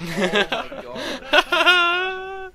Oh my god.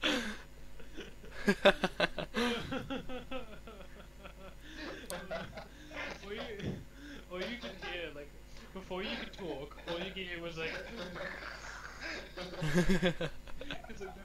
all, you, all you could hear, like, before you could talk, all you could hear was like. It's like the,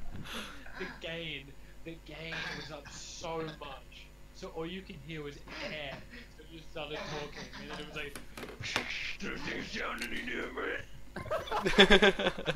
the gain, the gain was up so much. So all you can hear was air. So you started talking, and then it was like.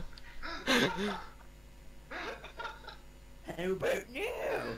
How about now?